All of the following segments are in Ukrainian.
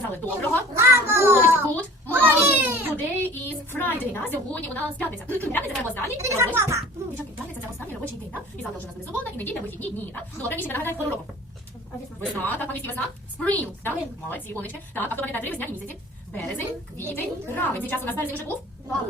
сказали доброго. Good, morning. Today is Friday. На сьогодні у нас п'ятниця. П'ятниця це останній. Дівчатки, п'ятниця це останній робочий день, так? І завтра вже у нас субота, і неділя, вихідні дні, так? Добре, мені ще нагадай пору року. Весна, так, по-англійськи весна. Spring, так? Молодці, умнички. Так, а хто пам'ятає три весняні місяці? Березень, квітень, травень. Зараз у нас березень вже був?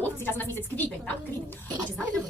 Був. Зараз у нас місяць квітень, так? Квітень. А чи знаєте ви,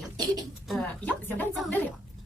е, як з'являються дерева?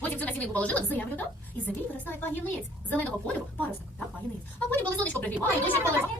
потім цю насінинку положили в землю, так? І з землі виростає пагінець. Зеленого кольору паросток, так, пагінець. А потім, коли сонечко пригріває, дощ поливає.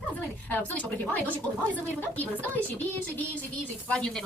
Так, зелений. Е, Сонечко пригріває, дощ поливає землю, так? І виростає ще більше, більше, більше. Пагінець.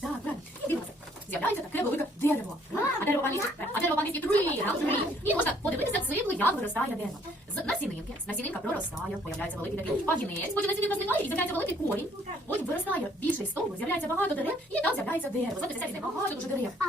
Так, правильно. І дивимося. З'являється таке велике дерево. А дерево по-англійськи, а дерево по-англійськи tree, так. І можна подивитися цикли, як виростає дерево. З насінинки, насінинка проростає, появляється великий такий пагінець, потім насінинка злітає і з'являється великий корінь. Потім виростає більший стовбур, з'являється багато дерев, і там з'являється дерево. Знаєте, це багато дуже дерев. А,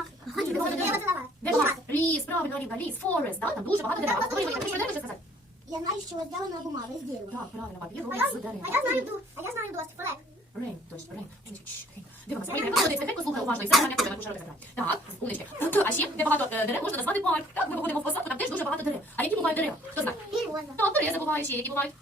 багато дерева. Де ліс? Ліс, правильно, Рівка, ліс, форест, так, там дуже багато дерев. А коли ви про дерево ще сказати? Я знаю, з чого бумага з дерева. Так, правильно, папір, з дерев. а я знаю, а я знаю досить флек. Рейн, точно, рейн. Дивимося, молодець, тихенько слухай уважно, і все гарне тебе, робити Так, умнички. А ще, де багато е, дерев, можна назвати парк. Так, ми виходимо в посадку, там теж дуже багато дерев. А які бувають дерева? Хто знає? Береза. Так, берези бувають, ще які бувають.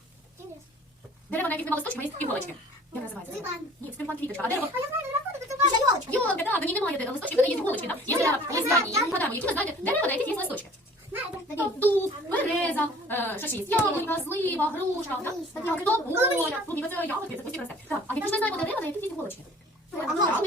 Дерева, на яких нема є іголочки. Як називається? Тюльпан. Ні, тюльпан квіточка. А дерево? А я знаю, ёлочка. Йолка, так, на ній немає де- листочків, є іголочки, так? Є дерева листяні, і гадаємо, які ви знаєте, дерева, на яких є листочки. Знаю, дуб, береза, е, що ще є? Яблунька, слива, груша, так? Тополя. Ну, це ягодки, це постійно росте. Так, а ж ми знаємо дерева, на яких є іголочки?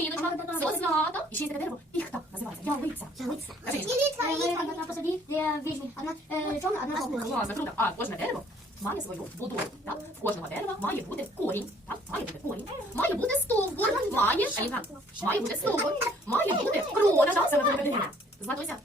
Ялиночка, сосна, так? І ще є таке дерево, піхта називається, ялиця. Ялиця. Скажіть. Ялиця. Одна посади, де вишні. Одна е, чорна, одна жовта. Класно, круто. А кожне дерево має свою будову. Так? В кожного дерева має бути корінь. Так? Має бути корінь. Має бути стовбур. Має, Аліна, має бути стовбур. Має бути крона. Так, саме. Златуся.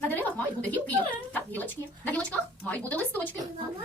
На деревах мають бути гілки, так, гілочки. На гілочках мають бути листочки.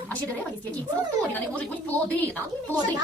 А ще дерева є, які фруктові, на них можуть бути плоди, так? Плоди.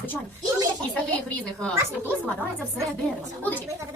Звичайно. Із таких різних е, структур складається все дерево.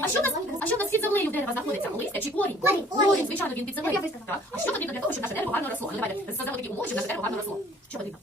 А що в нас, а що в нас під землею дерева знаходиться? Листя чи корінь? Корінь, звичайно, він під землею. Так? А що потрібно для того, щоб наше дерево гарно росло? Ну, давайте, создамо такі умови, щоб наше дерево гарно росло. Що потрібно?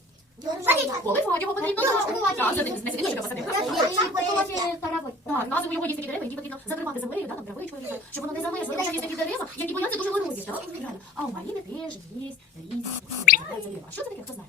Поливати його потрібно, це не сидіти, щоб посадити. Так, на зиму його є такі дерева, які потрібно закривати землею, да, там травичкою, щоб воно не замерзло. Тому що є такі дерева, які бояться дуже морозів, так? А у Маріни теж є різні. А що це таке, хто знає?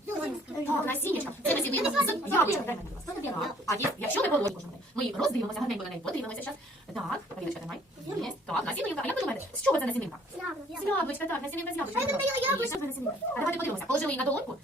Так, насіннячка. Це насінинка яблучка. Дай мені, будь А якщо не полоть, ми роздивимося, гарненько на неї подивимося зараз. Так, Маріночка, тримай. Є. Так, насінинка. А як ви думаєте, з чого це насінинка? Яблучка, так, насінинка яблучка. А я думала, яблучко. Ні, це насінинка. А давайте подивимося. Положили її на долоньку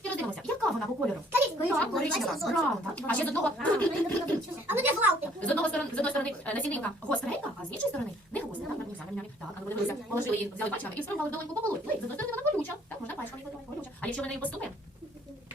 по кольору. Так, коричнева. Браво, так. А ще з одного А ну де злавки? з одного сторони, з одної сторони насінинка гостренька, а з іншої сторони не гостра. Так, ням, ням, ням. Так, а ну подивилися, положили її, взяли пальчиками і спробували долоньку пополоть. З одної сторони вона колюча, так, можна пальчиками колюча. А якщо ми нею постукаємо,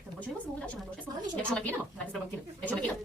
то ми почуємо звук, так, що вона трошки слухає. Якщо ми кинемо, давайте зробимо кинемо. Якщо ми кинемо,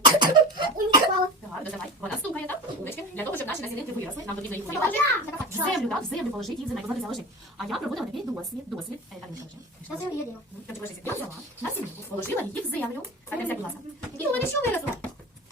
Ой, не впала. так, дозивай, вона стукає, так, умнички. Для того, щоб наші насінинки виросли, нам потрібно їх поливати. В землю, так, в землю положити, їх в землю положити заложити. А я проводила такий дослід, дослід, е, так, Міша, Зараз я їду. Тобто, бачите, я взяла положила її в землю, так, будь ласка. І у мене що виросло?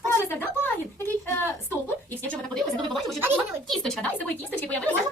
Ось да, пагін, такий е, стовбур. І якщо ми так подивимося, то ми побачимо, що там була кісточка, да, і з такої кісточки появилася.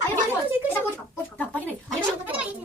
Так, пані Нелі, а якщо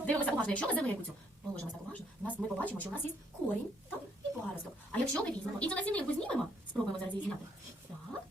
дивимося уважно, якщо ми земельку цю положимо так уважно, у нас ми побачимо, що у нас є корінь так, і паросток. А якщо ми візьмемо і цю насінинку знімемо, спробуємо зараз її зняти. Так,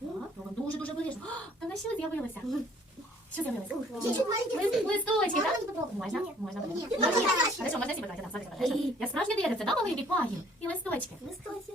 так, робимо дуже-дуже обережно. А, Там на що з'явилося? Маленький. Лист- Листочки, так? Можна? Можна. Ні. Хорошо, можна сіпати, там, смотрите, хорошо. Я справжнє деревце, да, маленький пагін? І листочки. Листочки.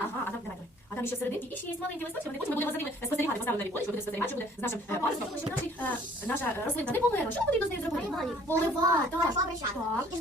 Ага, а там давай, давай. А там ще всерединки і ще є маленькі листочки, вони потім будемо за ними спостерігати, поставимо на віконечко, будемо спостерігати, що буде з нашим е, парусом, щоб наші, е, наша рослинка не померла. Що потрібно з нею зробити? Поливати. Поливати, так. Так. І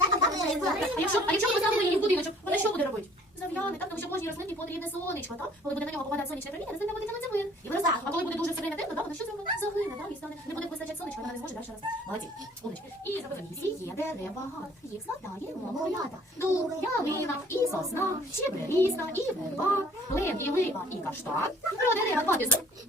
А якщо, а якщо ми поставимо її в будиночок, вона що буде робити? Зав'яне, так, тому що кожній рослинці потрібне сонечко, так? Коли буде на нього попадати сонячне проміння, рослинка буде тягнути зимин. І виросте. А коли буде дуже сильно темно, так, вона що зробить? Загине, так, і стане, не буде вистачати сонечка, вона не зможе далі рости. Молодці, умнички. І всі є дерева, їх складає молодята. Дуб, ялина, і сосна, щеберісна, і верба, лен, і липа, і каштан. Про дерева два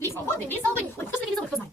лісоводи, лісовий. Ой, хто з таких лісових, хто знає?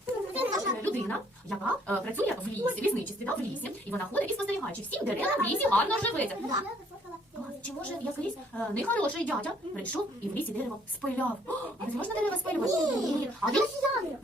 людина, яка е, працює в лісі, в лісничестві, да, в лісі, і вона ходить і спостерігає, чи всім деревам в лісі гарно живеться. Клас, Чи може якийсь е, нехороший дядя прийшов і в лісі дерево спиляв? А не можна дерева спилювати? Ні. А він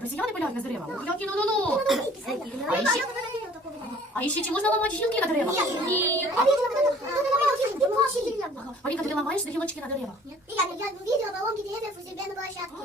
росіяни пиляють на дерева? Ну ну іще, а можна ламати гілки на деревах? Ні. А, а Віка, ти ламаєш гілочки на деревах? Я видела поломки деревьев у себя на площадке.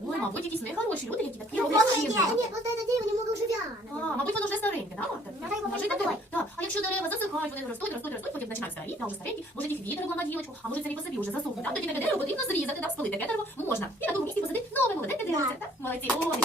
Ой, мабуть, якісь нехороші люди, які такі Нет, роблять хірні. нет, просто это дерево немного живя. А, мабуть, воно вже стареньке, да, Марта? Давай його Може, таке? Так. А якщо дерева засихають, вони ростуть, ростуть, ростуть, потім починають старіти, а вже старенькі, може їх вітер ламати гілочку, а може самі по собі вже засохнуть. Так, тоді таке дерево потрібно зрізати, так, спалити. Таке дерево можна. І на тому місці посадити нове молоде дерево. Так, молодці. Ой.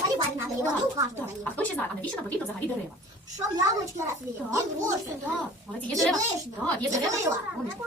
А хто ще знає, а навіщо нам потрібно взагалі дерева? Чтоб яблочки росли, Так, и груши. Так, молодці. Є І дерева. вишні. Так, є І дерева. слива. Умничка.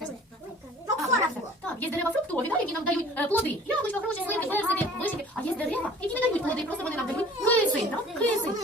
Ну, А, все так, росло. Так, є дерева фруктові, да, які нам дають е, плоди. Яблучка, груші, сливи, персики, вишики. А є дерева, які не дають плоди, просто вони нам дають кисень, да? кисень.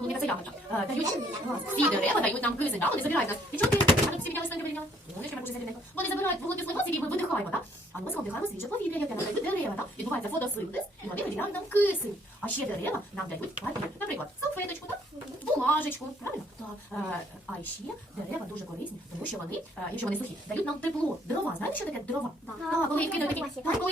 Ну, і не це яблучка. Е, Дають, а, всі дерева дають нам кисень, да, вони забирають нас. Дівчатки, а тут всі підняли свинки підняли. Вони ще ріденько. Вони забирають вологі слимак, які ми видихаємо, так? А ми з вами вдихаємо свіже повітря, яке нам дають дерева, так? Відбувається фотосинтез, і вони виділяють нам кисень. А ще дерева нам дають папір. Наприклад, салфеточку, так? Бумажечку, правильно? Так. Е, А ще дерева дуже корисні, тому що вони, е, якщо вони сухі, дають нам тепло. Дрова, знаєте, що таке дрова? Так, коли їх кидають такі, так, коли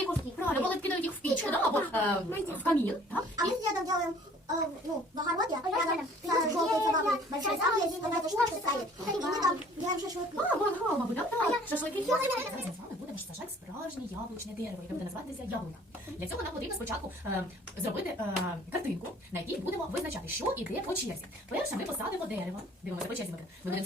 їх, правильно, коли кидають їх в пічку, да, або е, в камін, так? А мы с дедом делаем, э, ну, в огороде, рядом с желтой собакой большой самой, какая-то штучка стоит. И мы там делаем шашлыки. А, мангал, мабуть, да? так? Шашлики. Зараз ми з вами будемо сажати справжнє яблучне дерево, яке буде називатися яблуня. Для цього нам потрібно спочатку е, зробити е, картинку, на якій будемо визначати, що іде по черзі. Перше ми посадимо дерево. Дивимося по черзі. Ми будемо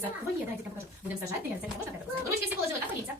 садити. Твоє, дайте я покажу. Будемо сажати деревце. Можна так? Ручки всі положили, так, дивіться.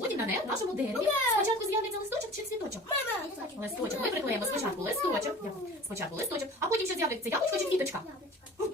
Потім на не- нашому дереві спочатку з'являється листочок чи цвіточок? Листочок. Ми приклеїмо спочатку листочок. Спочатку листочок, а потім що з'явиться? Яблучко чи квіточка?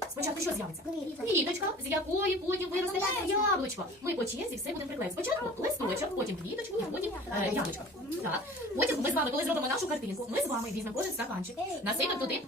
Спочатку що з'явиться? Квіточка, з якої потім виросте яблучко. Ми по черзі все будемо приклеїти. Спочатку листочок, потім квіточку, потім е, яблучко. Так. Потім ми з вами, коли зробимо нашу картинку, ми з вами візьмемо кожен стаканчик, насипемо туди.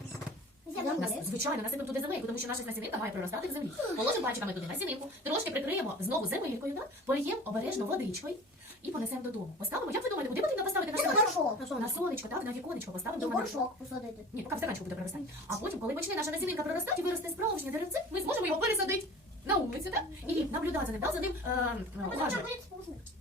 Нас, звичайно, насипемо туди земельку, тому що наша насінинка має проростати в землі. Положимо пальчиками туди насінинку, трошки прикриємо знову земелькою, да? поліємо обережно водичкою і понесемо додому. Поставимо, як ви думаєте, куди потрібно поставити наш Ну, стаканчик? На сонечко, так, на віконечко поставимо дома. горшок посадити. Ні, поки в стаканчику буде проростати. А потім, коли почне наша насінинка проростати і виросте справжнє деревце, ми зможемо його пересадити на улице, да, и наблюдать за ним, да, за ним е.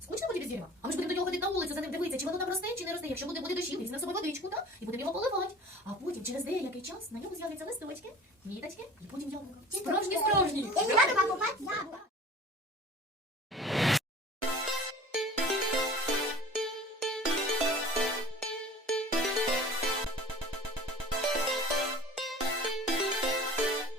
Скучно буде без дерева? А ми ж будемо до нього ходити на вулицю, за ним дивитися, чи воно там росте, чи не росте. Якщо буде буде дощів, візьме на собою водичку, так? І будемо його поливати. А потім через деякий час на ньому з'являться листочки, квіточки і потім яблука. Справжні, справжні.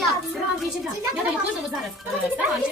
Черв'як. Я даю кожному зараз е, стаканчик.